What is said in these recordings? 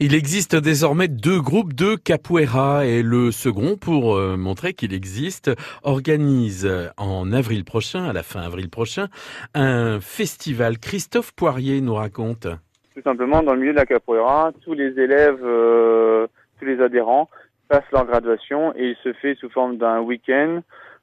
Il existe désormais deux groupes de capoeira et le second, pour euh, montrer qu'il existe, organise en avril prochain, à la fin avril prochain, un festival. Christophe Poirier nous raconte. Tout simplement, dans le milieu de la capoeira, tous les élèves, euh, tous les adhérents passent leur graduation et il se fait sous forme d'un week-end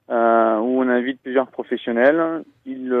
euh, où on invite plusieurs professionnels. Ils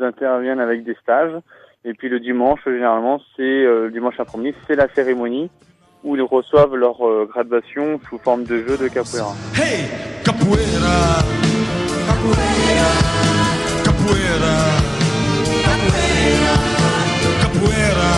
interviennent avec des stages et puis le dimanche, généralement, c'est euh, le dimanche après-midi, c'est la cérémonie où ils reçoivent leur euh, graduation sous forme de jeu de capoeira. Hey, capoeira, capoeira, capoeira, capoeira, capoeira,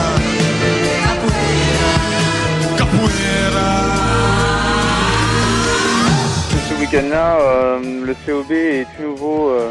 capoeira. Ce week-end-là, euh, le COB est tout nouveau euh,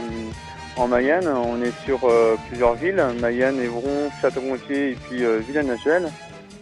en Mayenne. On est sur euh, plusieurs villes, Mayenne, Évron, Château-Gontier et puis euh, Villers-Natuel.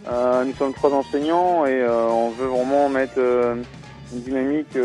Euh, nous sommes trois enseignants et on veut vraiment mettre une dynamique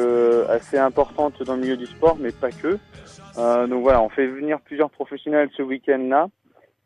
assez importante dans le milieu du sport, mais pas que. Donc voilà, on fait venir plusieurs professionnels ce week-end-là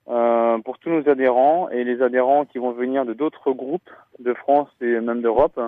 euh, pour tous nos adhérents et les adhérents qui vont venir de d'autres groupes de France et même d'Europe.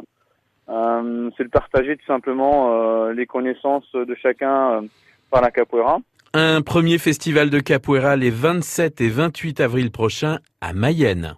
Euh, c'est de partager tout simplement euh, les connaissances de chacun par la capoeira. Un premier festival de capoeira les 27 et 28 avril prochains à Mayenne.